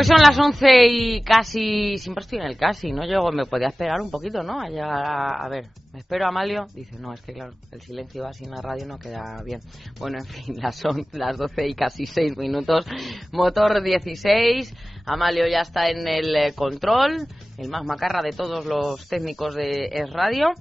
Pues son las 11 y casi, siempre estoy en el casi, ¿no? Yo me podía esperar un poquito, ¿no? A, a, a ver, ¿me espero a Amalio? Dice, no, es que claro, el silencio así en la radio no queda bien. Bueno, en fin, las son las 12 y casi 6 minutos. Motor 16, Amalio ya está en el eh, control, el más macarra de todos los técnicos de Es Radio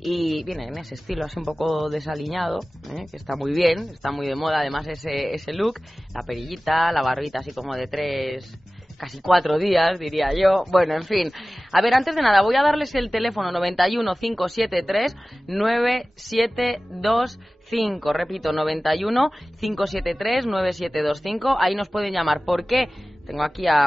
y viene en ese estilo así un poco desaliñado, ¿eh? que está muy bien, está muy de moda además ese, ese look, la perillita, la barbita así como de tres casi cuatro días, diría yo. Bueno, en fin. A ver, antes de nada, voy a darles el teléfono 91 573 9725. Repito, 91 573 9725. Ahí nos pueden llamar. ¿Por qué? Tengo aquí a,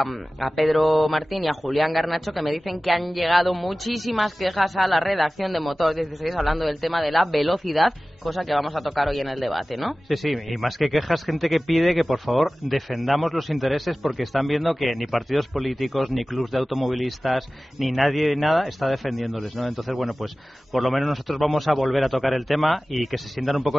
a, Pedro Martín y a Julián Garnacho que me dicen que han llegado muchísimas quejas a la redacción de Motor 16 hablando del tema de la velocidad, cosa que vamos a tocar hoy en el debate, ¿no? Sí, sí, y más que quejas, gente que pide que por favor defendamos los intereses porque están viendo que ni partidos políticos, ni clubs de automovilistas, ni nadie, nada, está defendiéndoles, ¿no? Entonces, bueno, pues por lo menos nosotros vamos a volver a tocar el tema y que se sientan un poco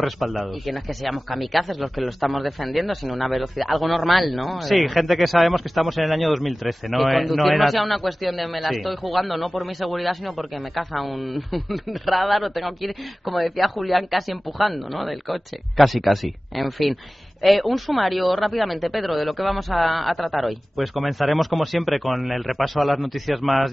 respaldados. Y que no es que seamos kamikazes los que lo estamos defendiendo, sino una velocidad, algo normal, ¿no? Sí, eh... gente que sabemos que estamos en el año 2013, ¿no? Que no, no sea una cuestión de me la sí. estoy jugando no por mi seguridad, sino porque me caza un, un radar o tengo que ir, como decía Julián, casi empujando, ¿no? Del coche. Casi, casi. En fin. Eh, un sumario rápidamente, Pedro, de lo que vamos a, a, tratar hoy. Pues comenzaremos, como siempre, con el repaso a las noticias más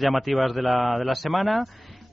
llamativas de la, de la semana.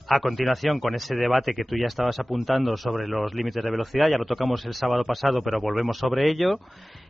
A continuación, con ese debate que tú ya estabas apuntando sobre los límites de velocidad, ya lo tocamos el sábado pasado, pero volvemos sobre ello.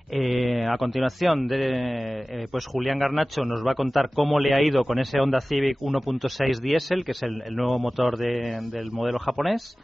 Eh, a continuación, eh, pues Julián Garnacho nos va a contar cómo le ha ido con ese Honda Civic 1.6 diésel, que es el, nuevo motor de, del modelo japonés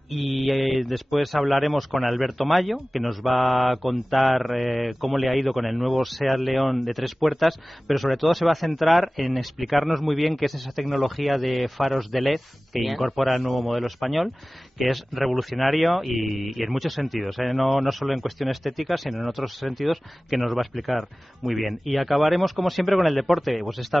y eh, después hablaremos con Alberto Mayo, que nos va a contar eh, cómo le ha ido con el nuevo Seat León de tres puertas, pero sobre todo se va a centrar en explicarnos muy bien qué es esa tecnología de faros de LED que bien. incorpora el nuevo modelo español, que es revolucionario y, y en muchos sentidos, ¿eh? no, no solo en cuestión estética, sino en otros sentidos que nos va a explicar muy bien. Y acabaremos, como siempre, con el deporte, pues esta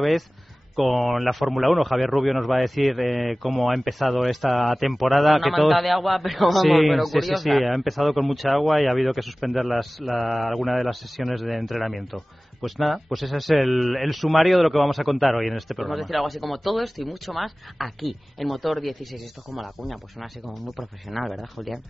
vez con la Fórmula 1. Javier Rubio nos va a decir eh, cómo ha empezado esta temporada. Una que de agua, pero vamos, sí, pero sí, curiosa. sí, sí, ha empezado con mucha agua y ha habido que suspender las, la, alguna de las sesiones de entrenamiento. Pues nada, pues ese es el, el, sumario de lo que vamos a contar hoy en este programa. Podemos decir algo así como todo esto y mucho más aquí, en Motor 16. Esto es como la cuña, pues suena así como muy profesional, ¿verdad, Julián?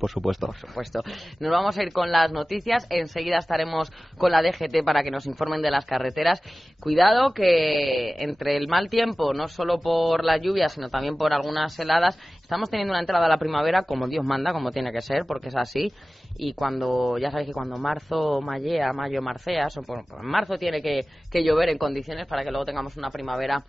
Por supuesto. Por supuesto. Nos vamos a ir con las noticias. Enseguida estaremos con la DGT para que nos informen de las carreteras. Cuidado que entre el mal tiempo, no solo por la lluvia, sino también por algunas heladas, estamos teniendo una entrada a la primavera como Dios manda, como tiene que ser, porque es así. Y cuando, ya sabéis que cuando marzo mallea, mayo marceas, o por, por en marzo tiene que, que llover en condiciones para que luego tengamos una primavera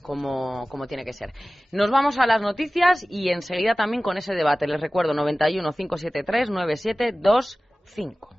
como, como, tiene que ser. Nos vamos a las noticias y enseguida también con ese debate. Les recuerdo 91 573 9725.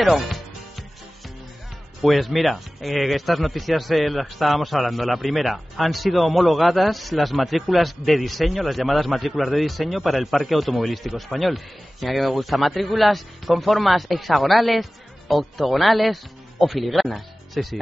Pedro. Pues mira, eh, estas noticias eh, las que estábamos hablando. La primera, han sido homologadas las matrículas de diseño, las llamadas matrículas de diseño para el parque automovilístico español. Mira que me gusta, matrículas con formas hexagonales, octogonales o filigranas. Sí, sí.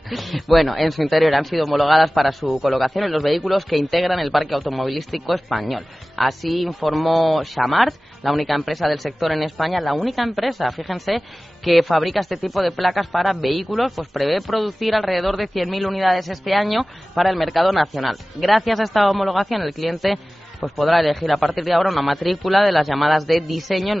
Bueno, en su interior han sido homologadas para su colocación en los vehículos que integran el parque automovilístico español. Así informó Chamart, la única empresa del sector en España, la única empresa, fíjense, que fabrica este tipo de placas para vehículos, pues prevé producir alrededor de 100.000 unidades este año para el mercado nacional. Gracias a esta homologación, el cliente pues podrá elegir a partir de ahora una matrícula de las llamadas de diseño en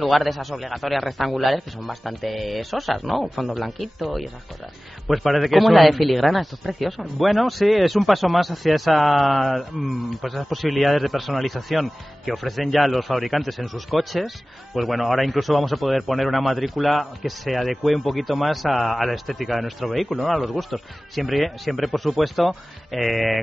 lugar de esas obligatorias rectangulares que son bastante sosas, ¿no? Un fondo blanquito y esas cosas. Pues parece que ¿Cómo es la un- de filigrana? Esto es precioso. ¿no? Bueno, sí, es un paso más hacia esa, mm, pues esas posibilidades de personalización que ofrecen ya los fabricantes en sus coches. Pues bueno, ahora incluso vamos a poder poner una matrícula que se adecue un poquito más a, a la estética de nuestro vehículo, ¿no? a los gustos. Siempre, siempre por supuesto, eh,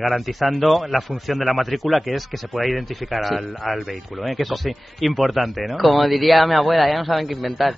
garantizando la función de la matrícula, que es que se pueda identificar Sí. al, al vehículo, ¿eh? que eso sí, importante, ¿no? Como diría mi abuela, ya no saben qué inventar.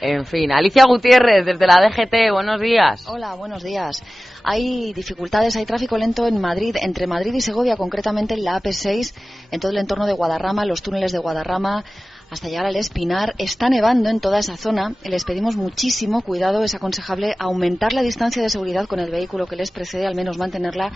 En fin, Alicia Gutiérrez, desde la DGT, buenos días. Hola, buenos días. Hay dificultades, hay tráfico lento en Madrid, entre Madrid y Segovia, concretamente en la AP6, en todo el entorno de Guadarrama, los túneles de Guadarrama, hasta llegar al Espinar. Está nevando en toda esa zona les pedimos muchísimo cuidado. Es aconsejable aumentar la distancia de seguridad con el vehículo que les precede, al menos mantenerla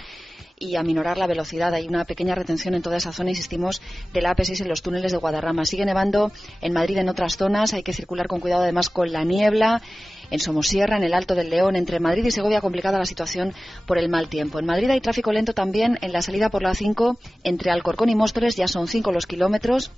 y aminorar la velocidad. Hay una pequeña retención en toda esa zona, insistimos, de la AP6 en los túneles de Guadarrama. Sigue nevando en Madrid en otras zonas, hay que circular con cuidado además con la niebla. En Somosierra, en el Alto del León, entre Madrid y Segovia, complicada la situación por el mal tiempo. En Madrid hay tráfico lento también en la salida por la 5 entre Alcorcón y Móstoles, ya son 5 los kilómetros.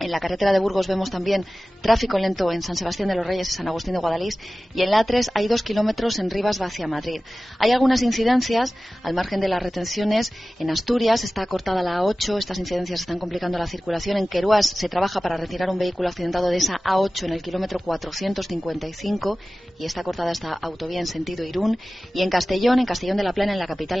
En la carretera de Burgos vemos también tráfico lento en San Sebastián de los Reyes y San Agustín de Guadalís. Y en la A3 hay dos kilómetros en Rivas hacia Madrid. Hay algunas incidencias al margen de las retenciones. En Asturias está cortada la A8. Estas incidencias están complicando la circulación. En Queruás se trabaja para retirar un vehículo accidentado de esa A8 en el kilómetro 455 y está cortada esta autovía en sentido Irún. Y en Castellón, en Castellón de la Plana, en la capital,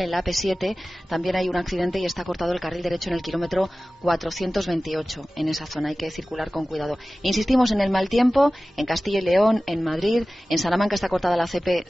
en la AP7, también hay un accidente y está cortado el carril derecho en el kilómetro 428 en esa zona. Hay que circular con cuidado. Insistimos en el mal tiempo, en Castilla y León, en Madrid, en Salamanca está cortada la CP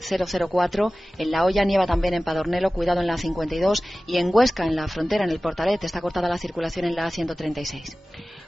004, en La Hoya nieva también en Padornelo, cuidado en la 52 y en Huesca, en la frontera, en el Portalet, está cortada la circulación en la 136.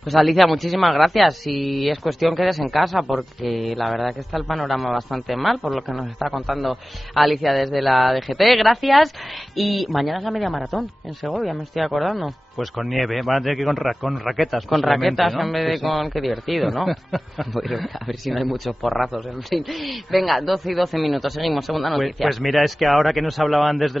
Pues Alicia, muchísimas gracias. Si es cuestión, quedes en casa, porque la verdad que está el panorama bastante mal, por lo que nos está contando Alicia desde la DGT. Gracias. Y mañana es la media maratón en Segovia, me estoy acordando. Pues con nieve, van a tener que ir con, ra- con raquetas. Con raquetas ¿no? en vez de Sí, sí. con... Qué divertido, ¿no? Bueno, a ver si no hay muchos porrazos, en fin. Venga, 12 y 12 minutos, seguimos. Segunda Pues, noticia. pues mira, es que ahora que nos hablaban desde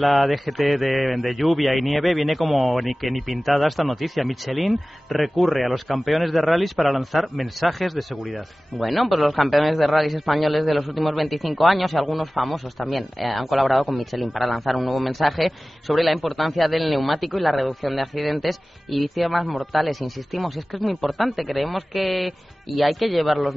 la DGT de, de lluvia y nieve, viene como ni que ni pintada esta noticia. Michelin recurre a los campeones de rallies para lanzar mensajes de seguridad. Bueno, pues los campeones de rallies españoles de los últimos 25 años y algunos famosos también eh, han colaborado con Michelin para lanzar un nuevo mensaje sobre la importancia del neumático y la reducción de accidentes y víctimas mortales. Insistimos, es que es muy importante. Creemos que y hay que llevar los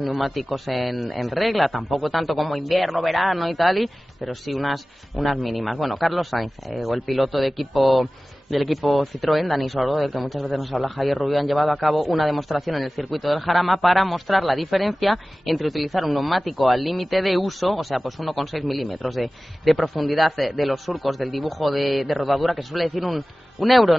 neumáticos en, en regla, tampoco tanto como invierno, verano y tal, y, pero sí unas unas mínimas. Bueno, Carlos Sainz, eh, o el piloto de equipo del equipo Citroën, Dani Sordo, del que muchas veces nos habla Javier Rubio, han llevado a cabo una demostración en el circuito del Jarama para mostrar la diferencia entre utilizar un neumático al límite de uso, o sea, pues 1,6 milímetros de, de profundidad de, de los surcos del dibujo de, de rodadura, que suele decir un, un euro,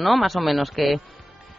¿no? Más o menos, que,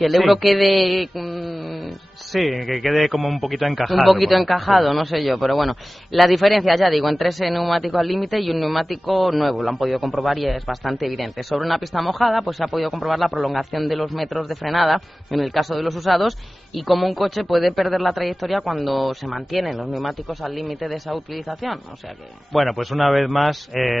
que el Sí. euro quede mm, Sí, que quede como un poquito encajado. un poquito bueno, encajado, sí. no sé yo, pero bueno. La diferencia, ya digo, entre ese neumático al límite y un neumático nuevo, lo han podido comprobar y es bastante evidente. Sobre una pista mojada, pues se ha podido comprobar la prolongación de los metros de frenada, en el caso de los usados, y cómo un coche puede perder la trayectoria cuando se mantienen los neumáticos al límite de esa utilización. O sea que. Bueno, pues una vez más eh,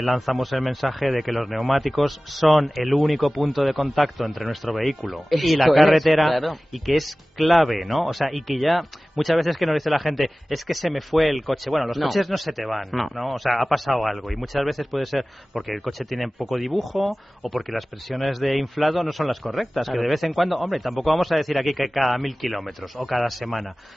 lanzamos el mensaje de que los neumáticos son el único punto de contacto entre nuestro vehículo y la es, carretera claro. y que es clave, ¿no? O sea, y que ya muchas veces que nos dice la gente es que se me fue el coche. Bueno, los No. coches no se te van, No. ¿no? O sea, ha pasado algo y muchas veces puede ser porque el coche tiene poco dibujo o porque las presiones de inflado no son las correctas. Claro. Que de vez en cuando, hombre, tampoco vamos a decir aquí que cada mil kilómetros o cada semana,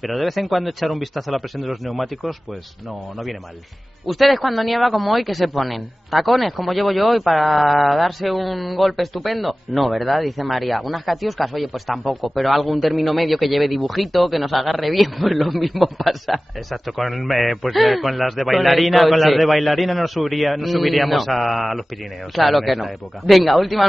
pero de vez en cuando echar un vistazo a la presión de los neumáticos, pues no, no viene mal. Ustedes cuando nieva como hoy, ¿qué se ponen? ¿Tacones, como llevo yo hoy, para darse un golpe estupendo? No, ¿verdad? Dice María. ¿Unas catiuscas? Oye, pues tampoco. Pero algún término medio que lleve dibujito, que nos agarre bien, pues lo mismo pasa. Exacto, con, eh, pues, eh, con las de bailarina, con, las de bailarina no, subiría, no Mm, subiríamos no. a los Pirineos Claro en que esta no. época. Venga, última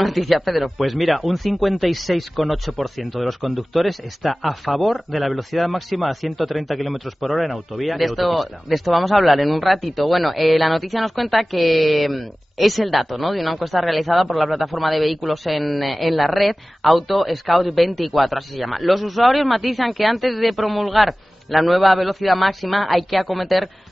noticia, Pedro. Pues mira, un 56,8% de los conductores está a favor de la velocidad máxima a 130 kilómetros por hora en autovía De y esto, autopista. de esto vamos a hablar en un ratito. Bueno, eh, la noticia nos cuenta que mm, es el dato ¿no? de una encuesta realizada por la plataforma de vehículos en, eh, en la red Auto Scout 24, así se llama. Los usuarios matizan que antes de promulgar la nueva velocidad máxima hay que acometer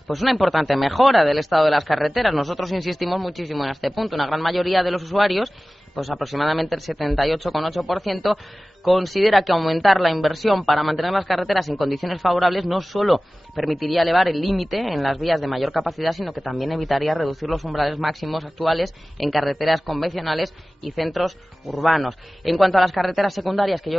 pues una importante mejora del estado de las carreteras. Nosotros insistimos muchísimo en este punto. Una gran mayoría de los usuarios, pues aproximadamente el 78,8%, considera que aumentar la inversión para mantener las carreteras en condiciones favorables no solo permitiría elevar el límite en las vías de mayor capacidad, sino que también evitaría reducir los umbrales máximos actuales en carreteras convencionales y centros urbanos. En cuanto a las carreteras secundarias, que yo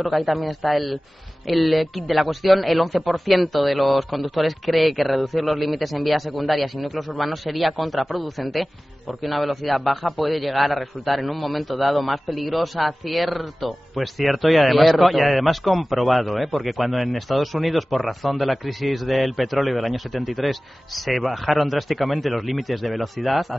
creo que ahí también está el, el kit de la cuestión, el 11% de los conductores cree que reducir los límites en vías secundarias y núcleos urbanos sería contraproducente porque una velocidad baja puede llegar a resultar en un momento dado más peligrosa, cierto. Pues cierto y además, y además comprobado, ¿eh? porque cuando en Estados Unidos, por razón de la crisis del petróleo del año 73, se bajaron drásticamente los límites de velocidad a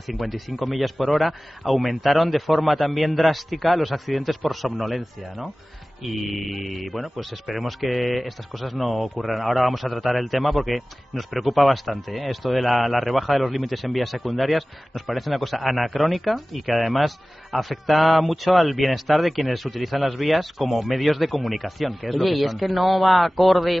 55 millas por hora, aumentaron de forma también drástica los accidentes por somnolencia, ¿no? Y bueno, pues esperemos que estas cosas no ocurran. Ahora vamos a tratar el tema porque nos preocupa bastante. ¿eh? Esto de la, rebaja de los límites en vías secundarias nos parece una cosa anacrónica y que además afecta mucho al bienestar de quienes utilizan las vías como medios de comunicación. Que es y es que no va acorde,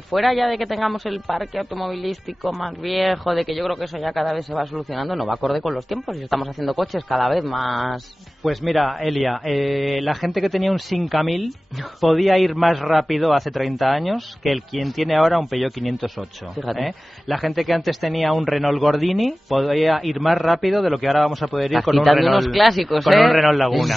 fuera ya de que tengamos el parque automovilístico más viejo, de que yo creo que eso ya cada vez se va solucionando, no va acorde con los tiempos y estamos haciendo coches cada vez más. Pues mira, Elia, eh, la gente que tenía un 5000 podía ir más rápido hace 30 años que el quien tiene ahora un Peugeot 508. ¿eh? La gente que antes tenía un Renault Gordini podía ir más rápido de lo que ahora vamos a poder ir con un Renault, clásicos, con un ¿eh? Renault Laguna.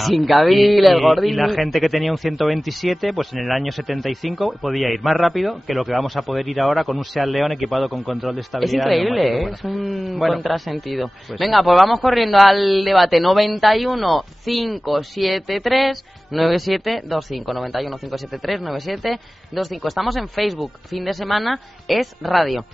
Sin cabil, el Gordini. Y la gente que tenía un 127, pues en el año 75 podía ir más rápido que lo que vamos a poder ir ahora con un Seat León equipado con control de estabilidad. Es increíble, ¿eh? es un contrasentido. Pues Venga, pues vamos corriendo al debate 91 573 9725 91 573 9725. Estamos en Facebook. Fin de semana es radio.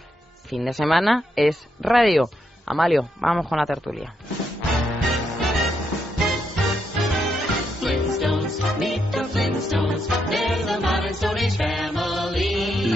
Fin de semana es radio. Amalio, vamos con la tertulia.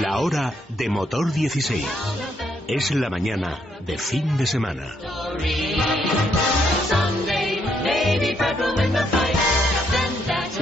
La hora de motor 16. Es la mañana de fin de semana.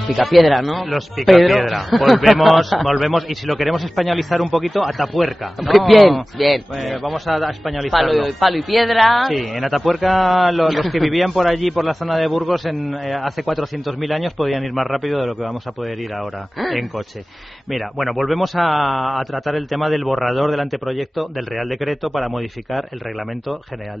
Picapiedra, ¿no? Los picapiedra. Volvemos, volvemos, y si lo queremos españolizar un poquito, Atapuerca. Bien, bien. Eh, vamos a españolizarlo. Palo, palo, y piedra. Sí, en Atapuerca los que vivían por allí, por la zona de Burgos, en, eh, hace 400.000 años podían ir más rápido de lo que vamos a poder ir ahora ah. en coche. Mira, bueno, volvemos a, a tratar el tema del borrador del anteproyecto del Real Decreto para modificar el Reglamento General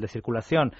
de Circulación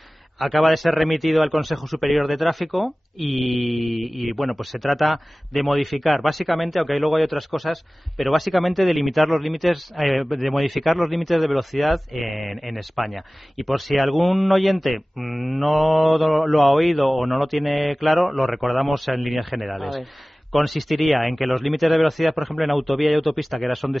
acaba de ser remitido al Consejo Superior de Tráfico y, bueno, pues se trata de modificar, básicamente, aunque luego hay otras cosas, pero básicamente de limitar los límites, eh, de modificar los límites de velocidad en, en, España. Y por si algún oyente no lo ha oído o no lo tiene claro, lo recordamos en líneas generales consistiría en que los límites de velocidad, por ejemplo, en autovía y autopista, que ahora son de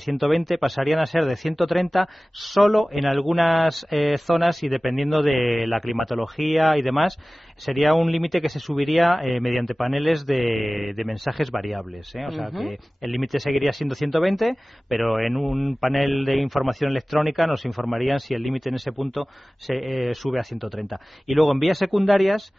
120, pasarían a ser de 130 solo en algunas eh, zonas y dependiendo de la climatología y demás, sería un límite que se subiría eh, mediante paneles de, mensajes variables. ¿eh? O sea que el límite seguiría siendo 120, pero en un panel de información electrónica nos informarían si el límite en ese punto se sube a 130. Y luego en vías secundarias,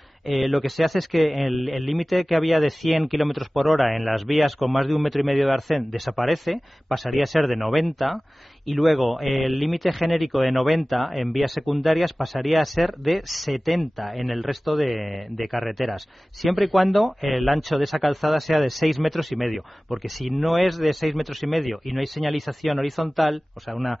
lo que se hace es que el límite que había de 100 kilómetros por hora en las vías con más de un metro y medio de arcén desaparece, pasaría a ser de 90 y luego el límite genérico de 90 en vías secundarias pasaría a ser de 70 en el resto de, carreteras, siempre y cuando el ancho de esa calzada sea de 6 metros y medio, porque si no es de 6 metros y medio y no hay señalización horizontal, o sea, una,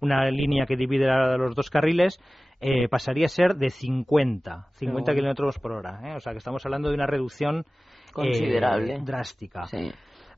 una línea que divide los dos carriles, eh, pasaría a ser de 50, 50 kilómetros por hora. ¿eh? O sea, que estamos hablando de una reducción considerable. Eh, drástica.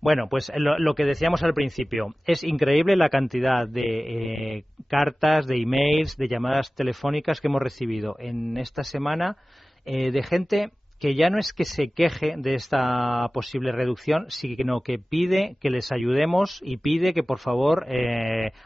Bueno, pues lo, que decíamos al principio, es increíble la cantidad de eh, cartas, de emails, de llamadas telefónicas que hemos recibido en esta semana eh, de gente que ya no es que se queje de esta posible reducción, sino que pide que les ayudemos y pide que por favor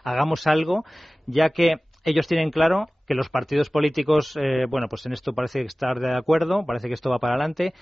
hagamos algo, ya que ellos tienen claro que los partidos políticos, eh, bueno, pues en esto parece estar de acuerdo, parece que esto va para adelante,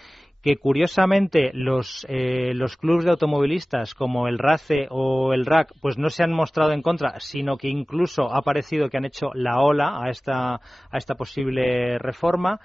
que curiosamente los, eh, los clubes de automovilistas como el RACE o el RAC, pues no se han mostrado en contra, sino que incluso ha parecido que han hecho la ola a esta, a esta posible reforma.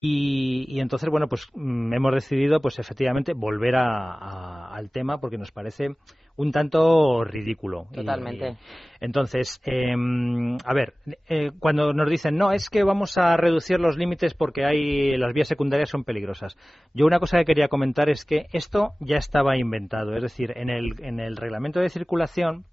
Y, entonces, bueno, pues mm, hemos decidido, pues efectivamente, volver al tema porque nos parece un tanto ridículo. Totalmente. entonces, em, a ver, eh, cuando nos dicen, no, es que vamos a reducir los límites porque hay las vías secundarias son peligrosas. Yo una cosa que quería comentar es que esto ya estaba inventado, es decir, en el, en el reglamento de circulación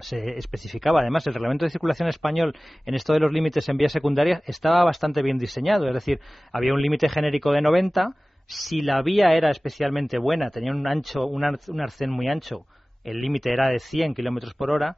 se especificaba. Además el reglamento de circulación español en esto de los límites en vías secundarias estaba bastante bien diseñado, es decir, había un límite genérico de 90, si la vía era especialmente buena, tenía un ancho, un, arcén muy ancho, el límite era de 100 kilómetros por hora,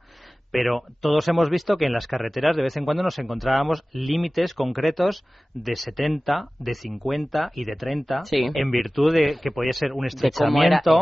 pero todos hemos visto que en las carreteras de vez en cuando nos encontrábamos límites concretos de 70, de 50 y de 30 en virtud de que podía ser un estrechamiento,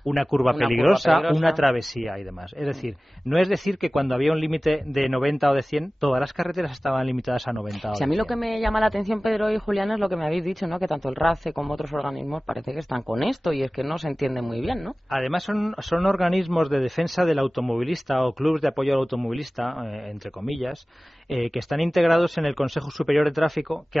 una, curva, peligrosa, una travesía y demás. Es decir, no es decir que cuando había un límite de 90 o de 100, todas las carreteras estaban limitadas a 90 o si a mí lo que me llama la atención, Pedro y Julián, es lo que me habéis dicho, ¿no? que tanto el RACE como otros organismos parece que están con esto y es que no se entiende muy bien. ¿no? Además, son, son organismos de defensa del automovilista o clubes de apoyo automovilista, eh, entre comillas, eh, que están integrados en el Consejo Superior de Tráfico, que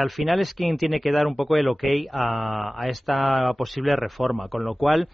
al final es quien tiene que dar un poco el ok a, a esta posible reforma, con lo cual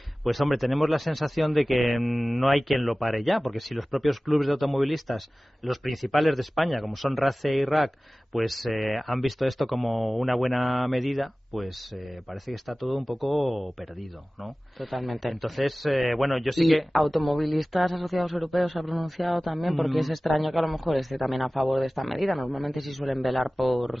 pues hombre, tenemos la sensación de que no hay quien lo pare ya, porque si los propios clubes de automovilistas, los principales de España, como son RACE y RAC, pues eh, han visto esto como una buena medida, pues eh, parece que está todo un poco perdido, ¿no? Totalmente. Entonces, eh, bueno, yo sí y que... automovilistas asociados europeos se ha pronunciado también, porque es extraño que a lo mejor esté también a favor de esta medida. Normalmente sí suelen velar por...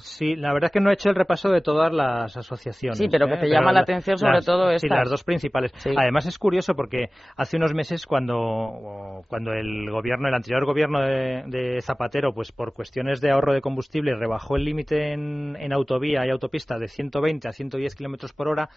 Sí, la verdad es que no he hecho el repaso de todas las asociaciones. Sí, pero que te llama la atención sobre todo estas. Sí, las dos principales. Además es curioso porque hace unos meses cuando, cuando el gobierno, el anterior gobierno de, de Zapatero, pues por cuestiones de ahorro de combustible rebajó el límite en, en, autovía y autopista de 120 a 110 kilómetros por hora,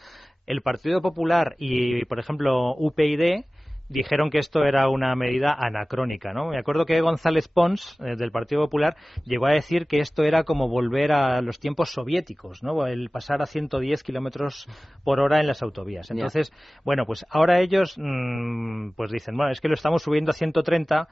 el Partido Popular y, por ejemplo, UPyD dijeron que esto era una medida anacrónica, ¿no? Me acuerdo que González Pons, eh, del Partido Popular, llegó a decir que esto era como volver a los tiempos soviéticos, ¿no? El pasar a 110 kilómetros por hora en las autovías. Entonces, bueno, pues ahora ellos, mm, pues dicen, bueno, es que lo estamos subiendo a 130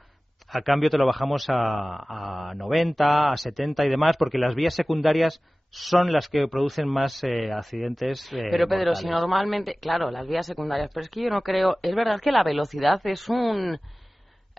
a cambio te lo bajamos a, a 90, a 70 y demás, porque las vías secundarias son las que producen más eh, accidentes. Eh, pero Pedro, si normalmente, claro, las vías secundarias, pero es que yo no creo, es verdad que la velocidad es un...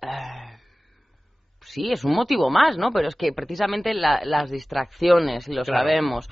Eh, sí, es un motivo más, ¿no? Pero es que precisamente las distracciones, lo sabemos,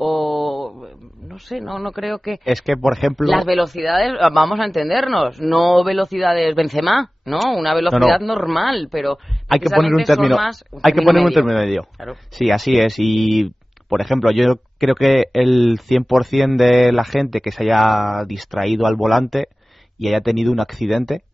o no sé, no no creo que Es que por ejemplo las velocidades, vamos a entendernos, no velocidades Benzema, ¿no? Una velocidad normal, pero hay que poner un término, hay que poner un término medio. Sí, así es y por ejemplo, yo creo que el 100% de la gente que se haya distraído al volante y haya tenido un accidente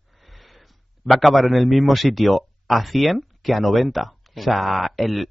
va a acabar en el mismo sitio a 100 que a 90. O sea, el,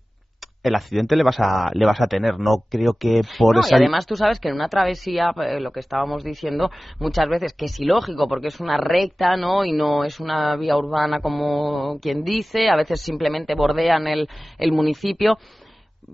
el accidente le vas a le vas a tener. No creo que por no, y además tú sabes que en una travesía eh, lo que estábamos diciendo muchas veces que es ilógico porque es una recta no y no es una vía urbana como quien dice a veces simplemente bordean el, el municipio.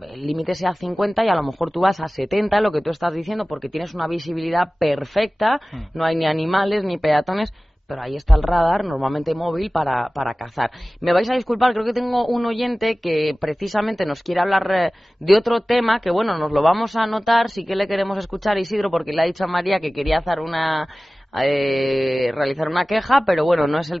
El límite sea 50 y a lo mejor tú vas a 70, lo que tú estás diciendo, porque tienes una visibilidad perfecta, hmm. no hay ni animales ni peatones, pero ahí está el radar, normalmente móvil, para, para cazar. Me vais a disculpar, creo que tengo un oyente que precisamente nos quiere hablar eh, de otro tema, que bueno, nos lo vamos a anotar, sí que le queremos escuchar, Isidro, porque le ha dicho a María que quería hacer una eh, realizar una queja, pero bueno, no es el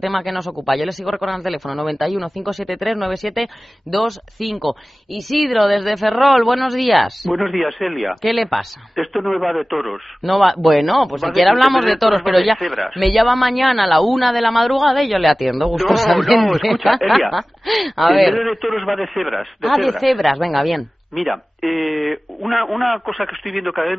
tema que nos ocupa. Yo le sigo recordando el teléfono 91 573 9725. Isidro, desde Ferrol, buenos días. Buenos días, Elia. ¿Qué le pasa? Esto no va de toros. No va, bueno, pues si quiere hablamos de, toros, pero ya me llama mañana a la una de la madrugada y yo le atiendo gustosamente. No, no, escucha, Elia. a ver. de toros va de cebras. ah, de cebras, venga, bien. Mira, eh, una, una cosa que estoy viendo cada vez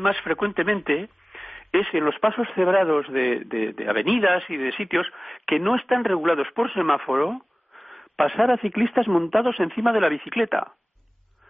más frecuentemente es en los pasos cebrados de, avenidas y de sitios que no están regulados por semáforo, pasar a ciclistas montados encima de la bicicleta.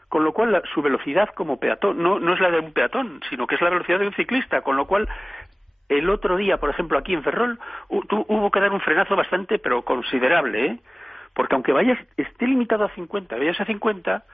Con lo cual, su velocidad como peatón no, no es la de un peatón, sino que es la velocidad de un ciclista. Con lo cual, el otro día, por ejemplo, aquí en Ferrol, hubo que dar un frenazo bastante, pero considerable, ¿eh? Porque aunque vayas, esté limitado a 50, vayas a 50,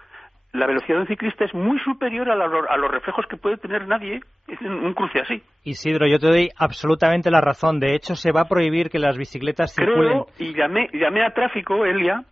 la velocidad de un ciclista es muy superior a, los reflejos que puede tener nadie en un cruce así. Isidro, yo te doy absolutamente la razón. De hecho, se va a prohibir que las bicicletas circulen. Creo, y llamé, llamé a tráfico, Elia,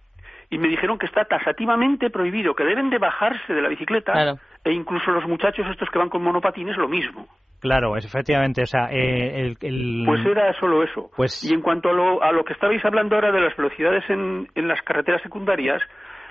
y me dijeron que está tasativamente prohibido, que deben de bajarse de la bicicleta, e incluso los muchachos estos que van con monopatines lo mismo. Claro, es, efectivamente, o sea, eh, el, Pues era solo eso. Pues... Y en cuanto a lo, a lo que estabais hablando ahora de las velocidades en, en las carreteras secundarias,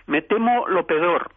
me temo lo peor,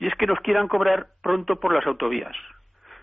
y es que nos quieran cobrar pronto por las autovías.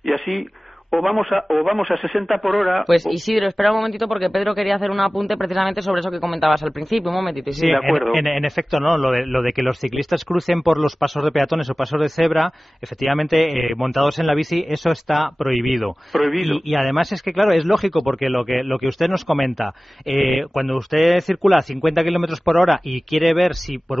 Y así o vamos a o vamos a 60 por hora. Pues Isidro, espera un momentito porque Pedro quería hacer un apunte precisamente sobre eso que comentabas al principio. Un momentito, Sí, de acuerdo. En, efecto, no. Lo de, lo de que los ciclistas crucen por los pasos de peatones o pasos de cebra, efectivamente, eh, montados en la bici, eso está prohibido. Prohibido. Y, además es que, claro, es lógico porque lo que lo que usted nos comenta, eh, cuando usted circula a 50 kilómetros por hora y quiere ver si por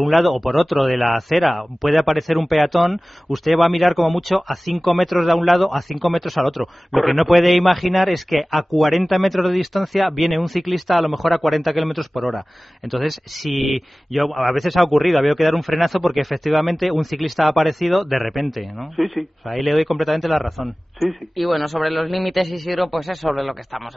un lado o por otro de la acera puede aparecer un peatón, usted va a mirar como mucho a 5 metros de un lado, a 5 metros al otro. Lo que no puede imaginar es que a 40 metros de distancia viene un ciclista a lo mejor a 40 kilómetros por hora. Entonces, si yo a veces ha ocurrido, ha habido que dar un frenazo porque efectivamente un ciclista ha aparecido de repente, ¿no? Sí, sí. ahí le doy completamente la razón. Sí, sí. Y bueno, sobre los límites, Isidro, pues es sobre lo que estamos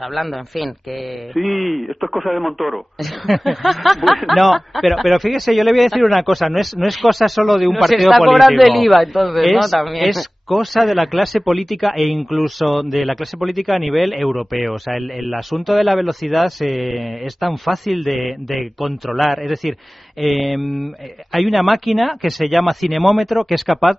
hablando, en fin, que... Sí, esto es cosa de Montoro. no, pero, pero fíjese, yo le voy a decir una cosa, no es, no es cosa solo de un partido está político. cobrando el IVA, entonces, ¿no? También. Es cosa de la clase política e incluso de la clase política a nivel europeo. O sea, el, asunto de la velocidad es tan fácil de, controlar. Es decir, em, hay una máquina que se llama cinemómetro que es capaz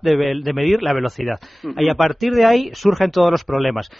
de, medir la velocidad. Y a partir de ahí surgen todos los problemas.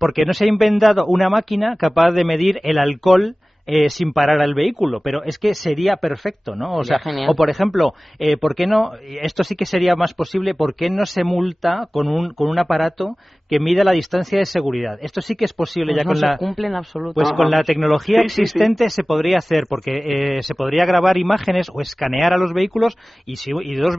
porque no se ha inventado una máquina capaz de medir el alcohol eh, sin parar al vehículo, pero es que sería perfecto, ¿no? O sea, o por ejemplo, eh, ¿por qué no? Esto sí que sería más posible. ¿Por qué no se multa con un con un aparato que mida la distancia de seguridad? Esto sí que es posible pues ya con la cumple en absoluto. Pues con la tecnología existente se podría hacer, porque eh, se podría grabar imágenes o escanear a los vehículos y si y dos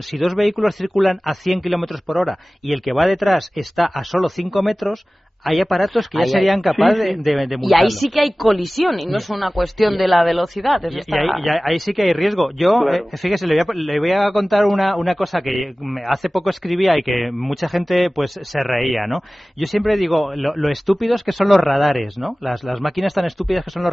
si dos vehículos circulan a 100 kilómetros por hora y el que va detrás está a solo 5 metros, hay aparatos que ya serían capaces de, de, Y ahí sí que hay colisión y no es una cuestión de la velocidad. y, ahí, sí que hay riesgo. Yo, eh, fíjese, le voy, a, contar una, una cosa que hace poco escribía y que mucha gente pues se reía, ¿no? Yo siempre digo lo, estúpidos que son los radares, ¿no? Las, las máquinas tan estúpidas que son los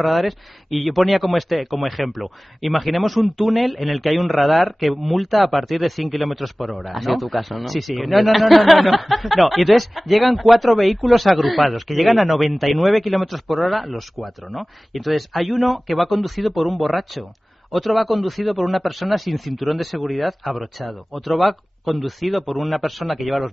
radares y yo ponía como este como ejemplo. Imaginemos un túnel en el que hay un radar que multa a partir de 100 kilómetros por hora. ¿no? tu caso, ¿no? Sí, sí. No, no, no, no, no, no. Y entonces llegan cuatro vehículos a agrupados, que llegan a 99 kilómetros por hora los cuatro, ¿no? Y entonces hay uno que va conducido por un borracho, otro va conducido por una persona sin cinturón de seguridad abrochado, otro va conducido por una persona que lleva los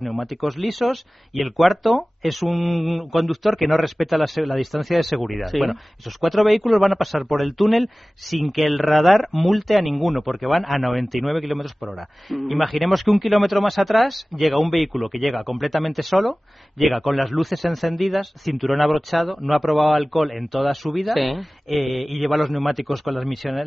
neumáticos lisos y el cuarto es un conductor que no respeta la, distancia de seguridad. Bueno, esos cuatro vehículos van a pasar por el túnel sin que el radar multe a ninguno porque van a 99 kilómetros por hora. Imaginemos que un kilómetro más atrás llega un vehículo que llega completamente solo, llega con las luces encendidas, cinturón abrochado, no ha probado alcohol en toda su vida eh, y lleva los neumáticos con las, misiones,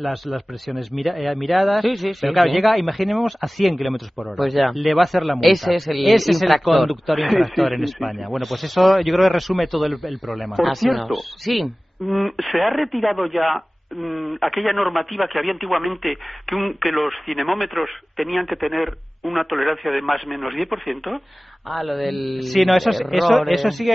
las, presiones eh, miradas. pero claro, llega, imaginemos, a 100 kilómetros por hora. Pues le va a hacer la multa. Ese es el, conductor infractor en España. Bueno, pues eso yo creo que resume todo el, problema. Por cierto, sí. Mm, ¿se ha retirado ya mm, aquella normativa que había antiguamente que, que los cinemómetros tenían que tener una tolerancia de más o menos 10%? Ah, lo del. Sí, no, eso, eso, eso sigue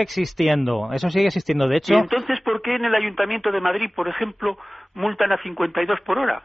existiendo. Eso sigue existiendo. De hecho. ¿Y entonces por qué en el Ayuntamiento de Madrid, por ejemplo, multan a 52 por hora?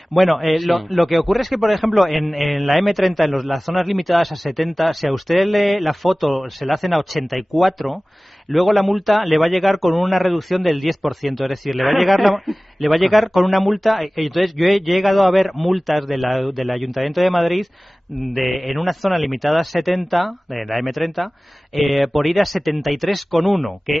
Bueno, eh, lo, que ocurre es que, por ejemplo, en, la M30, en las zonas limitadas a 70, si a usted le, la foto se la hacen a 84, luego la multa le va a llegar con una reducción del 10%, es decir, le va a llegar, le va a llegar con una multa. Eh, entonces, yo he llegado a ver multas de del Ayuntamiento de Madrid de, en una zona limitada a 70, de la M30, eh, por ir a 73,1. Que.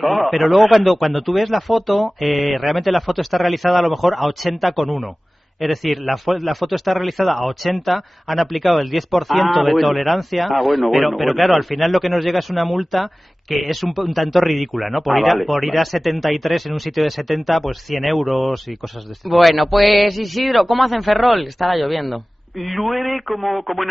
Pero luego, cuando, cuando tú ves la foto, realmente la foto está realizada a lo mejor a 80,1. Es decir, la, la, foto está realizada a 80, han aplicado el 10% ah, de tolerancia, ah, pero, pero claro, al final lo que nos llega es una multa que es un, tanto ridícula, ¿no? Por, ah, ir, a, por ir a 73 en un sitio de 70, pues 100 euros y cosas de este tipo. Bueno, pues Isidro, ¿cómo hacen Ferrol? Estará lloviendo llueve como, como en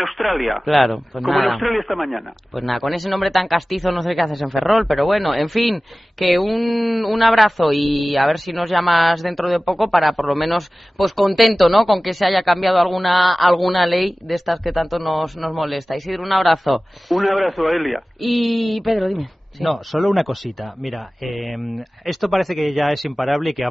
Australia. Claro, pues Como en Australia esta mañana. Pues nada, con ese nombre tan castizo no sé qué haces en Ferrol, pero bueno, en fin, que un, un abrazo y a ver si nos llamas dentro de poco para por lo menos, pues contento, ¿no? Con que se haya cambiado alguna, alguna ley de estas que tanto nos, nos molesta. Isidro, un abrazo. Un abrazo, Elia. Y Pedro, dime. No, solo una cosita. Mira, em, esto parece que ya es imparable y que a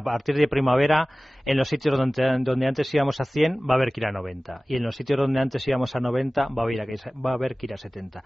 partir de primavera en los sitios donde, donde antes íbamos a 100 va a haber que ir a 90 y en los sitios donde antes íbamos a 90 va a haber, va a, haber que ir a 70.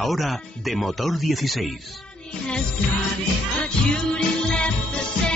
La hora de motor 16.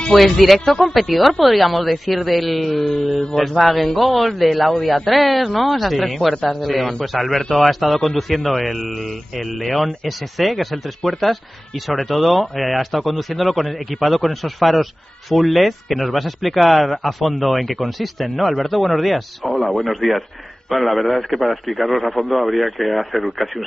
Pues directo competidor, podríamos decir, del Volkswagen Golf, del Audi A3, ¿no? Esas tres puertas del León. Pues Alberto ha estado conduciendo el, el, León SC, que es el tres puertas, y sobre todo eh, ha estado conduciéndolo con, equipado con esos faros full LED, que nos vas a explicar a fondo en qué consisten, ¿no? Alberto, buenos días. Hola, buenos días. Bueno, la verdad es que para explicarlos a fondo habría que hacer casi un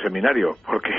seminario, porque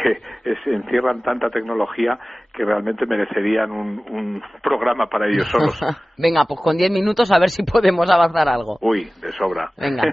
encierran tanta tecnología que realmente merecerían un, programa para ellos solos. Venga, pues con 10 minutos a ver si podemos avanzar algo. Uy, de sobra. Venga.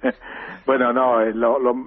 bueno, no, eh,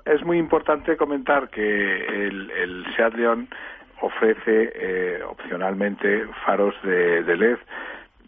es muy importante comentar que el, Seat León ofrece eh, opcionalmente faros de LED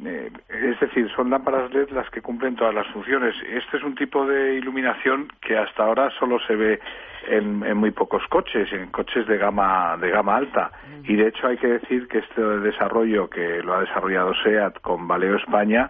eh, es decir, son lámparas LED las que cumplen todas las funciones. Este es un tipo de iluminación que hasta ahora solo se ve en, muy pocos coches, en coches de gama de gama alta. Y de hecho hay que decir que este desarrollo que lo ha desarrollado SEAT con Valeo España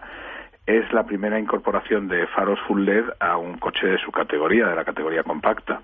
es la primera incorporación de faros full LED a un coche de su categoría, de la categoría compacta.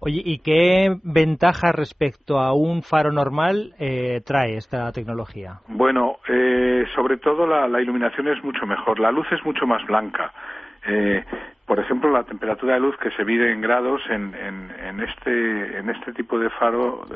Oye, ¿y qué ventaja respecto a un faro normal eh, trae esta tecnología? Bueno, eh, sobre todo la, iluminación es mucho mejor. La luz es mucho más blanca. Eh, por ejemplo, la temperatura de luz que se mide en grados en, en, este, en este tipo de faro,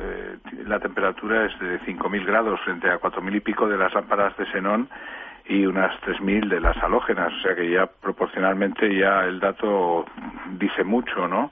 la temperatura es de 5.000 grados frente a 4.000 y pico de las lámparas de xenón y unas 3.000 de las halógenas, o sea que ya proporcionalmente ya el dato dice mucho, ¿no?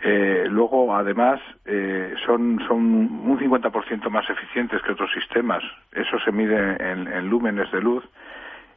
Eh, luego, además, eh, son, son un 50% más eficientes que otros sistemas. Eso se mide en, lúmenes de luz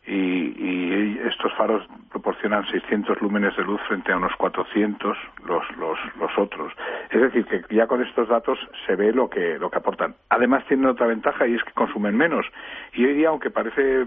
y, estos faros proporcionan 600 lúmenes de luz frente a unos 400 los, los, los otros. Es decir, que ya con estos datos se ve lo que, lo que aportan. Además, tienen otra ventaja y es que consumen menos. Y hoy día, aunque parece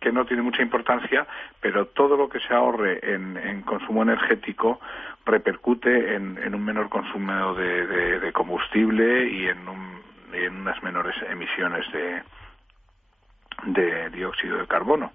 que no tiene mucha importancia, pero todo lo que se ahorre en, consumo energético repercute en, un menor consumo de, de, combustible y en, en unas menores emisiones de, de dióxido de carbono.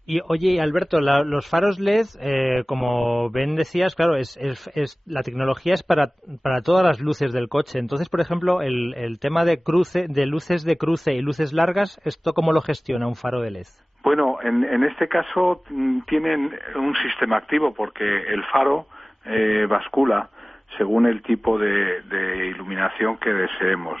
Y oye, Alberto, los faros LED, eh, como Ben decías, claro, es, es, la tecnología es para, para todas las luces del coche. Entonces, por ejemplo, el, el tema de cruce, de luces de cruce y luces largas, ¿esto cómo lo gestiona un faro de LED? Bueno, en, en este caso mm, tienen un sistema activo porque el faro eh, bascula según el tipo de, iluminación que deseemos,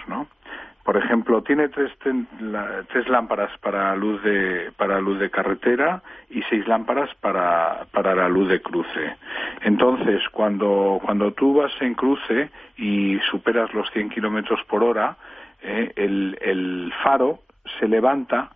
¿no? Por ejemplo, tiene tres, tres lámparas para luz de para luz de carretera y seis lámparas para, para la luz de cruce. Entonces, cuando cuando tú vas en cruce y superas los 100 kilómetros por hora, eh, el, el faro se levanta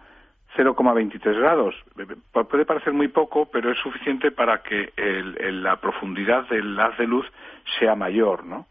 0,23 grados. Puede parecer muy poco, pero es suficiente para que la profundidad del haz de luz sea mayor, ¿no?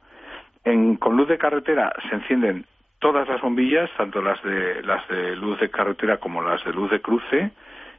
con luz de carretera se encienden todas las bombillas, tanto las de las de luz de carretera como las de luz de cruce,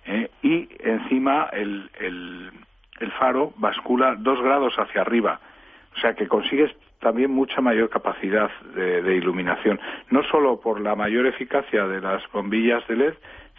¿eh? y encima el, el faro bascula dos grados hacia arriba, o sea que consigues también mucha mayor capacidad de, iluminación, no solo por la mayor eficacia de las bombillas de LED,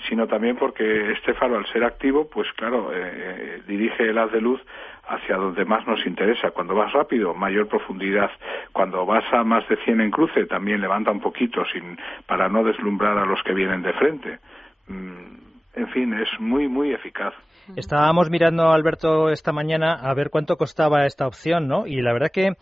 sino también porque este faro, al ser activo, pues claro, eh, eh, dirige el haz de luz hacia donde más nos interesa. Cuando vas rápido, mayor profundidad. Cuando vas a más de 100 en cruce, también levanta un poquito sin, para no deslumbrar a los que vienen de frente. Mm, en fin, es muy, muy eficaz. Estábamos mirando, Alberto, esta mañana a ver cuánto costaba esta opción, ¿no? Y la verdad que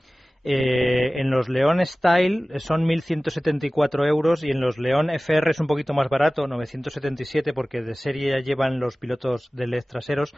eh, en los León Style son 1.174 euros y en los León FR es un poquito más barato, 977, porque de serie ya llevan los pilotos de LED traseros.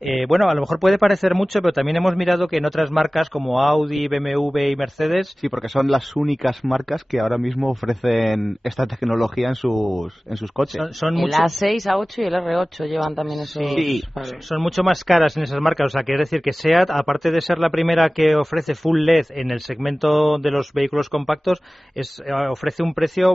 Eh, bueno, a lo mejor puede parecer mucho, pero también hemos mirado que en otras marcas como Audi, BMW y Mercedes. Sí, porque son las únicas marcas que ahora mismo ofrecen esta tecnología en sus, en sus coches. Son, el A6, A8 y el R8 llevan también esos. Sí, son mucho más caras en esas marcas. O sea, quiere decir que SEAT, aparte de ser la primera que ofrece full LED en el segmento de los vehículos compactos es, eh, ofrece un precio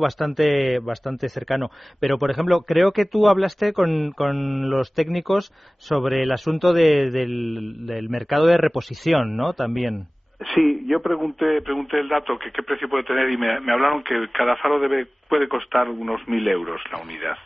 bastante, bastante cercano. Pero, por ejemplo, creo que tú hablaste con, con los técnicos sobre el asunto del, mercado de reposición, ¿no? También. Sí, yo pregunté, pregunté el dato, que qué precio puede tener, y me, hablaron que cada faro debe, puede costar unos mil euros la unidad.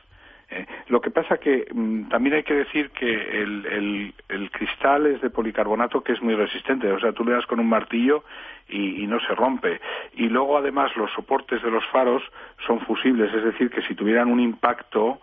Eh, lo que pasa que mm, también hay que decir que el, el, cristal es de policarbonato que es muy resistente, o sea, tú le das con un martillo y, no se rompe. Y luego además los soportes de los faros son fusibles, es decir, que si tuvieran un impacto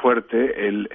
fuerte, el,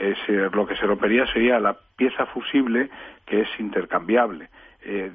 lo que se rompería sería la pieza fusible que es intercambiable. Eh,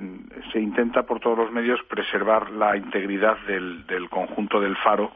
se intenta por todos los medios preservar la integridad del conjunto del faro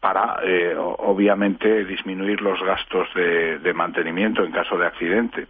para, eh, obviamente, disminuir los gastos de, mantenimiento en caso de accidente.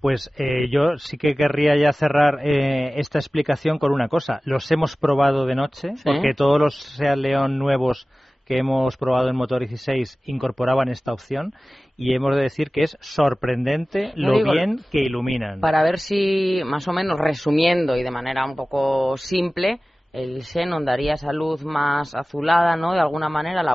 Pues eh, yo sí que querría ya cerrar eh, esta explicación con una cosa. Los hemos probado de noche, porque todos los Seat León nuevos que hemos probado en Motor 16 incorporaban esta opción y hemos de decir que es sorprendente lo bien que iluminan. Para ver si, más o menos resumiendo y de manera un poco simple, el xenon daría esa luz más azulada, ¿no? De alguna manera, la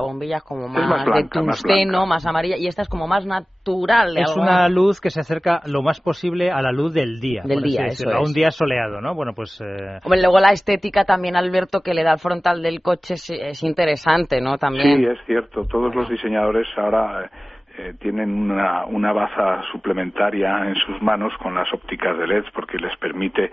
bombilla es como más, de tungsteno, más, amarilla, y esta es como más natural. es una luz que se acerca lo más posible a la luz del día. Del día, eso es. A un día soleado, ¿no? Bueno, pues... Eh... Hombre, luego la estética también, Alberto, que le da al frontal del coche es, interesante, ¿no? También. Sí, es cierto. Todos los diseñadores ahora... Eh, tienen una, una baza suplementaria en sus manos con las ópticas de LED porque les permite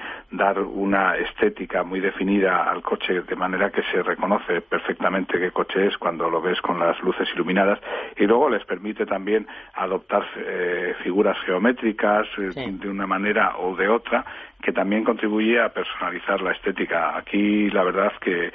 dar una estética muy definida al coche de manera que se reconoce perfectamente qué coche es cuando lo ves con las luces iluminadas y luego les permite también adoptar eh, figuras geométricas eh, de una manera o de otra que también contribuye a personalizar la estética. Aquí la verdad que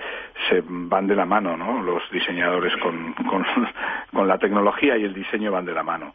se van de la mano, ¿no? Los diseñadores con, con, la tecnología y el diseño van de la mano.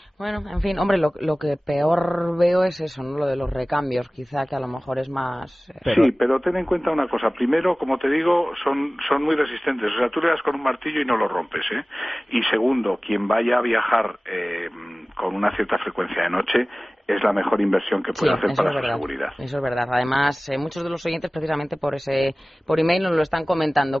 Bueno, en fin, hombre, lo, lo, que peor veo es eso, ¿no? Lo de los recambios, quizá que a lo mejor es más... Eh, sí, pero ten en cuenta una cosa. Primero, como te digo, son, son muy resistentes. O sea, tú le das con un martillo y no lo rompes, ¿eh? Y segundo, quien vaya a viajar eh, con una cierta frecuencia de noche, es la mejor inversión que puede hacer para su seguridad. Eso es verdad. Además, eh, muchos de los oyentes precisamente por ese por email nos lo están comentando,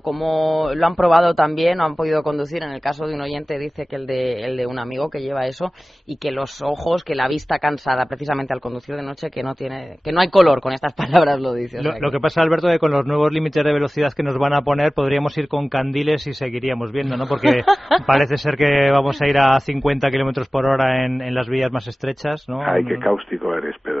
cómo lo han probado también o han podido conducir. En el caso de un oyente dice que el de el de un amigo que lleva eso y que los ojos, que la vista cansada precisamente al conducir de noche que no tiene que no hay color con estas palabras lo dice. lo, que... pasa Alberto es que con los nuevos límites de velocidad que nos van a poner podríamos ir con candiles y seguiríamos viendo, ¿no? Porque parece ser que vamos a ir a 50 kilómetros por hora en, en, las vías más estrechas, ¿no? Cáustico eres, Pedro.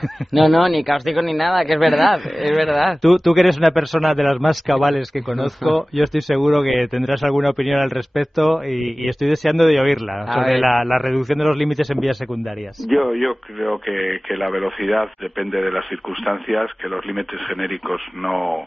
no, no, ni cáustico ni nada, que es verdad, es verdad. Tú, tú que eres una persona de las más cabales que conozco, yo estoy seguro que tendrás alguna opinión al respecto y, estoy deseando de oírla sobre la, reducción de los límites en vías secundarias. Yo, yo creo que, que la velocidad depende de las circunstancias, que los límites genéricos no,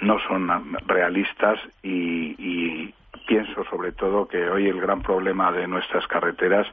no son realistas y, y pienso sobre todo que hoy el gran problema de nuestras carreteras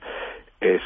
es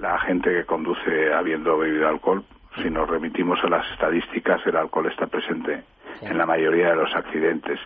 la gente que conduce habiendo bebido alcohol. Si nos remitimos a las estadísticas, el alcohol está presente en la mayoría de los accidentes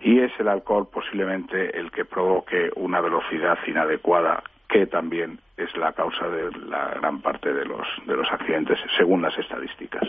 y es el alcohol posiblemente el que provoque una velocidad inadecuada que también es la causa de la gran parte de los de los accidentes según las estadísticas.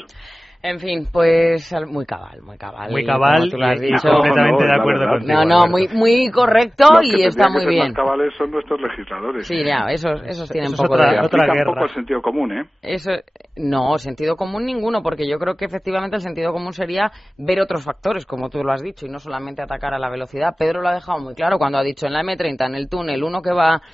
En fin, pues muy cabal, muy cabal. Muy cabal, y, has dicho. completamente de acuerdo contigo. No, no, muy, muy correcto y está muy bien. Los cabales son nuestros legisladores. Sí, ya, esos, esos tienen poco otra, de... Otra guerra. poco el sentido común, ¿eh? Eso, no, sentido común ninguno, porque yo creo que efectivamente el sentido común sería ver otros factores, como tú lo has dicho, y no solamente atacar a la velocidad. Pedro lo ha dejado muy claro cuando ha dicho en la M30, en el túnel, uno que va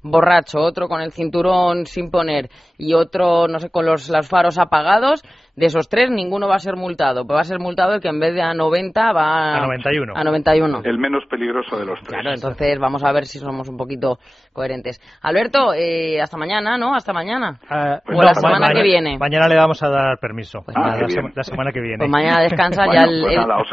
borracho, otro con el cinturón sin poner y otro, no sé, con los, los faros apagados, de esos tres ninguno va a ser multado. Pues va a ser multado el que en vez de a 90 va a 91. A 91. El menos peligroso de los tres. Claro, entonces vamos a ver si somos un poquito coherentes. Alberto, eh, hasta mañana, ¿no? Hasta mañana. Ah, o la semana que viene. Mañana le vamos a dar permiso. Pues la, semana que viene. Pues mañana descansa ya el, pues nada, os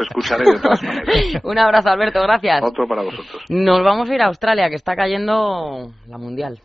escucharé de todas maneras. un abrazo, Alberto, gracias. Otro para vosotros. Nos vamos a ir a Australia, que está cayendo la mundial.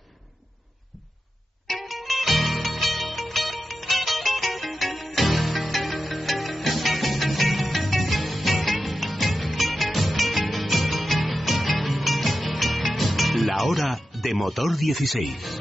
La hora de motor 16.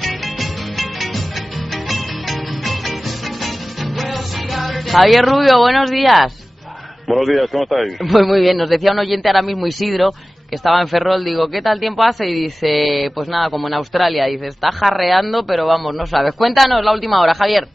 Javier Rubio, buenos días. Buenos días, ¿cómo estáis? Pues muy bien, nos decía un oyente ahora mismo Isidro, que estaba en Ferrol, digo, ¿qué tal tiempo hace? Y dice, pues nada, como en Australia, dice, está jarreando, pero vamos, no sabes. Cuéntanos la última hora, Javier.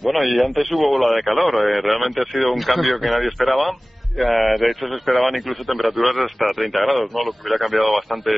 Bueno, y antes hubo ola de calor, eh, realmente ha sido un cambio que nadie esperaba Eh, de hecho, se esperaban incluso temperaturas hasta 30 grados, ¿no? Lo que hubiera cambiado bastante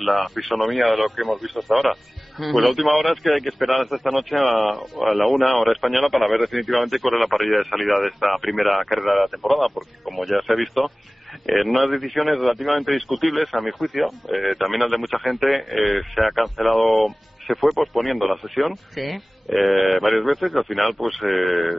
la fisonomía de lo que hemos visto hasta ahora. Pues la última hora es que hay que esperar hasta esta noche a, la una hora española para ver definitivamente cuál es la parrilla de salida de esta primera carrera de la temporada, porque como ya se ha visto, en unas decisiones relativamente discutibles, a mi juicio, eh, también al de mucha gente, eh, se ha cancelado, se fue posponiendo la sesión eh, varias veces y al final pues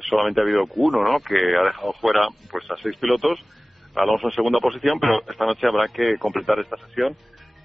solamente ha habido uno, ¿no? Que ha dejado fuera pues a seis pilotos, Alonso en segunda posición, pero esta noche habrá que completar esta sesión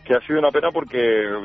que ha sido una pena porque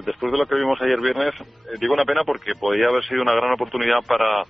después de lo que vimos ayer viernes, digo una pena porque podría haber sido una gran oportunidad para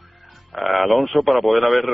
Alonso para poder haber,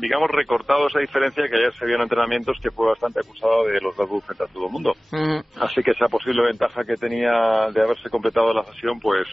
digamos, recortado esa diferencia que ayer se vio en entrenamientos que fue bastante acusado de los dos frente a todo el mundo. Así que esa posible ventaja que tenía de haberse completado la sesión, pues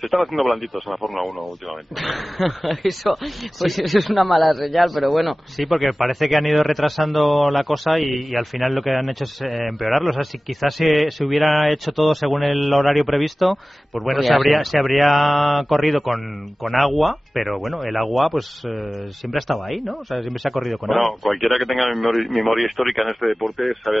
se están haciendo blanditos en la Fórmula 1 últimamente. eso, pues eso es una mala señal, pero bueno. Sí, porque parece que han ido retrasando la cosa y, al final lo que han hecho es eh, empeorarlo. O sea, si quizás se, se, hubiera hecho todo según el horario previsto, pues bueno, se habría, se habría corrido con, con agua, pero bueno, el agua pues eh, siempre ha estado ahí, ¿no? O sea, siempre se ha corrido con bueno, agua. Bueno, cualquiera que tenga memoria, histórica en este deporte sabe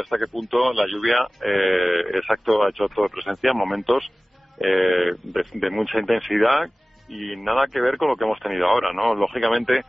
hasta qué punto la lluvia, eh, exacto, ha hecho todo presencia en momentos eh, de, mucha intensidad y nada que ver con lo que hemos tenido ahora, ¿no? Lógicamente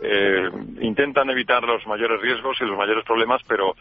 eh, intentan evitar los mayores riesgos y los mayores problemas, pero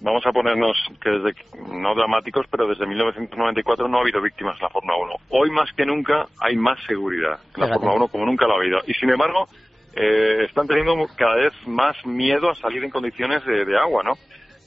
vamos a ponernos que desde no dramáticos, pero desde 1994 no ha habido víctimas en la Fórmula 1. Hoy más que nunca hay más seguridad en la Fórmula 1 como nunca lo ha habido. Y sin embargo, eh, están teniendo cada vez más miedo a salir en condiciones de agua, ¿no?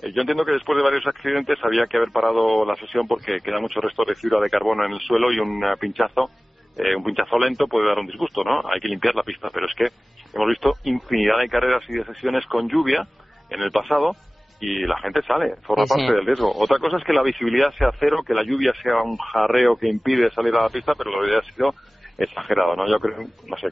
Eh, yo entiendo que después de varios accidentes había que haber parado la sesión porque queda mucho resto de fibra de carbono en el suelo y un pinchazo, eh, un pinchazo lento puede dar un disgusto, ¿no? Hay que limpiar la pista, pero es que hemos visto infinidad de carreras y de sesiones con lluvia en el pasado y la gente sale, forma parte del riesgo. Otra cosa es que la visibilidad sea cero, que la lluvia sea un jarreo que impide salir a la pista, pero lo habría sido exagerado, ¿no? Yo creo, no sé,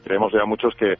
creemos ya muchos que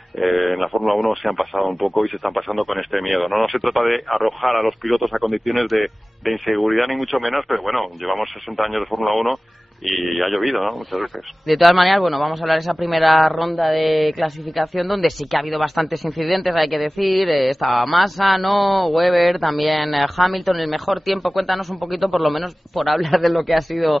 eh, en la Fórmula 1 se han pasado un poco y se están pasando con este miedo. No, no se trata de arrojar a los pilotos a condiciones de, inseguridad ni mucho menos, pero bueno, llevamos 60 años de Fórmula 1 y ha llovido, ¿no? Muchas veces. De todas maneras, bueno, vamos a hablar de esa primera ronda de clasificación donde sí que ha habido bastantes incidentes, hay que decir. Eh, estaba Massa, ¿no? Weber, también eh, Hamilton, el mejor tiempo. Cuéntanos un poquito, por lo menos, por hablar de lo que ha sido,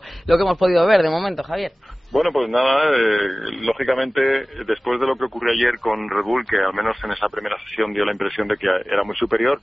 lo que hemos podido ver de momento, Javier. Bueno, pues nada, eh, lógicamente, después de lo que ocurrió ayer con Red Bull, que al menos en esa primera sesión dio la impresión de que era muy superior,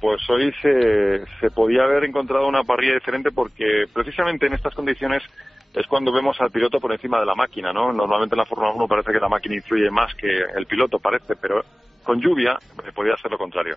pues hoy se, se podía haber encontrado una parrilla diferente porque precisamente en estas condiciones es cuando vemos al piloto por encima de la máquina, ¿no? Normalmente en la Fórmula 1 parece que la máquina influye más que el piloto, parece, pero con lluvia eh, podía ser lo contrario.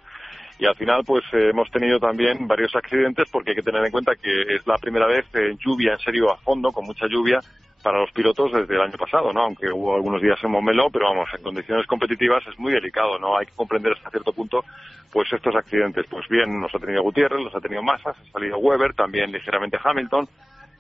Y al final, pues eh, hemos tenido también varios accidentes porque hay que tener en cuenta que es la primera vez en lluvia, en serio, a fondo, con mucha lluvia, para los pilotos desde el año pasado, ¿no? Aunque hubo algunos días en Momelo, pero vamos, en condiciones competitivas es muy delicado, ¿no? Hay que comprender hasta cierto punto, pues estos accidentes. Pues bien, los ha tenido Gutiérrez, los ha tenido Massa, ha salido Weber, también ligeramente Hamilton.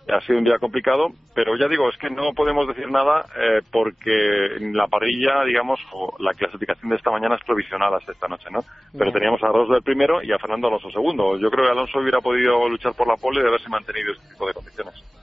Ha sido un día complicado, pero ya digo, es que no podemos decir nada eh, porque la parrilla, digamos, o la clasificación de esta mañana es provisional hasta esta noche, ¿no? Pero teníamos a Alonso del primero y a Fernando Alonso segundo. Yo creo que Alonso hubiera podido luchar por la pole de haberse mantenido este tipo de condiciones.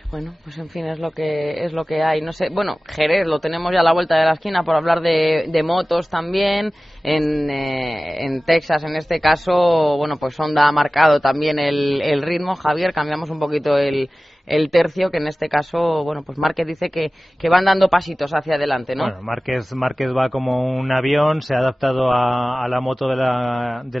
Bueno, pues en fin, es lo que es lo que hay. No sé, bueno, Jerez lo tenemos ya a la vuelta de la esquina por hablar de, de motos también. En, eh, en Texas, en este caso, bueno, pues Honda ha marcado también el, el ritmo. Javier, cambiamos un poquito el, el tercio, que en este caso, bueno, pues Márquez dice que, que van dando pasitos hacia adelante, ¿no? Bueno, Márquez, Márquez va como un avión, se ha adaptado a, a la moto de la, de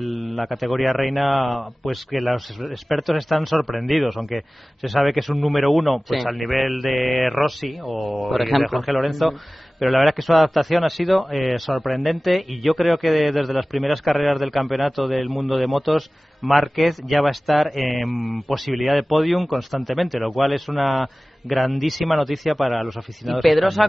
la categoría reina, pues que los expertos están sorprendidos, aunque se sabe que es un número uno, pues al nivel de Rossi o de Jorge Lorenzo pero la verdad es que su adaptación ha sido eh, sorprendente y yo creo que desde las primeras carreras del campeonato del mundo de motos, Márquez ya va a estar en posibilidad de podium constantemente, lo cual es una grandísima noticia para los aficionados. Y Pedrosa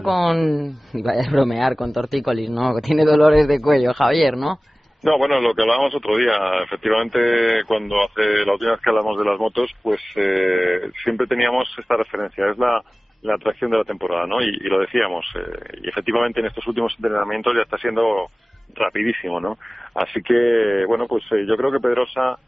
con, y vaya a bromear, con tortícolis, ¿no? Que tiene dolores de cuello, Javier, ¿no? No, bueno, lo que hablábamos otro día, efectivamente, cuando hace la última vez que hablamos de las motos, pues eh, siempre teníamos esta referencia. Es la, la atracción de la temporada, ¿no? Y, lo decíamos, eh, y efectivamente en estos últimos entrenamientos ya está siendo rapidísimo, ¿no? Así que, bueno, pues eh, yo creo que Pedrosa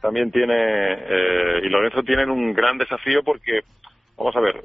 también tiene, eh, y Lorenzo tienen un gran desafío porque, vamos a ver,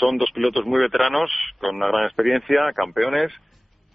son dos pilotos muy veteranos, con una gran experiencia, campeones,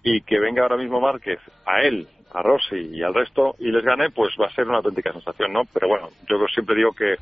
y que venga ahora mismo Márquez a él a Rossi y al resto y les gane, pues va a ser una auténtica sensación, ¿no? Pero bueno, yo siempre digo que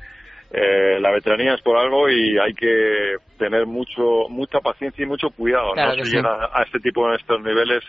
eh, la veteranía es por algo y hay que tener mucho mucha paciencia y mucho cuidado, ¿no? Si llega a este tipo de estos niveles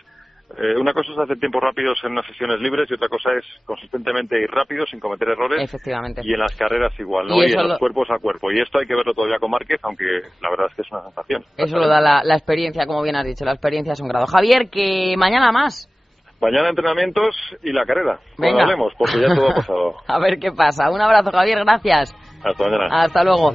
eh, una cosa es hacer tiempos rápidos en unas sesiones libres y otra cosa es consistentemente ir rápido sin cometer errores. Efectivamente. Y en las carreras igual, ¿no? Y, en los cuerpos a cuerpo. Y esto hay que verlo todavía con Márquez, aunque la verdad es que es una sensación. Eso lo da la, experiencia, como bien has dicho. La experiencia es un grado. Javier, que mañana más. Mañana entrenamientos y la carrera. Venga. hablemos, porque ya todo ha pasado. a ver qué pasa. Un abrazo, Javier. Gracias. Hasta mañana. Hasta luego.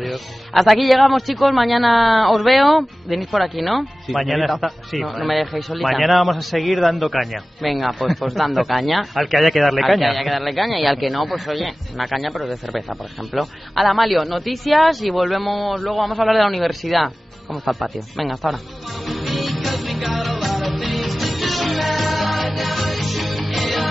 Hasta aquí llegamos, chicos. Mañana os veo. Venís por aquí, ¿no? Sí, mañana está, sí, no, me dejéis solita. Mañana vamos a seguir dando caña. Venga, pues, pues dando caña. al que haya que darle caña. Al que haya que darle caña y al que no, pues oye, una caña pero de cerveza, por ejemplo. la Malio, noticias y volvemos luego. Vamos a hablar de la universidad. ¿Cómo está el patio? Venga, hasta ahora.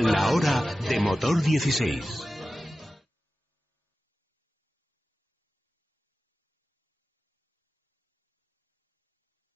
La hora de motor 16.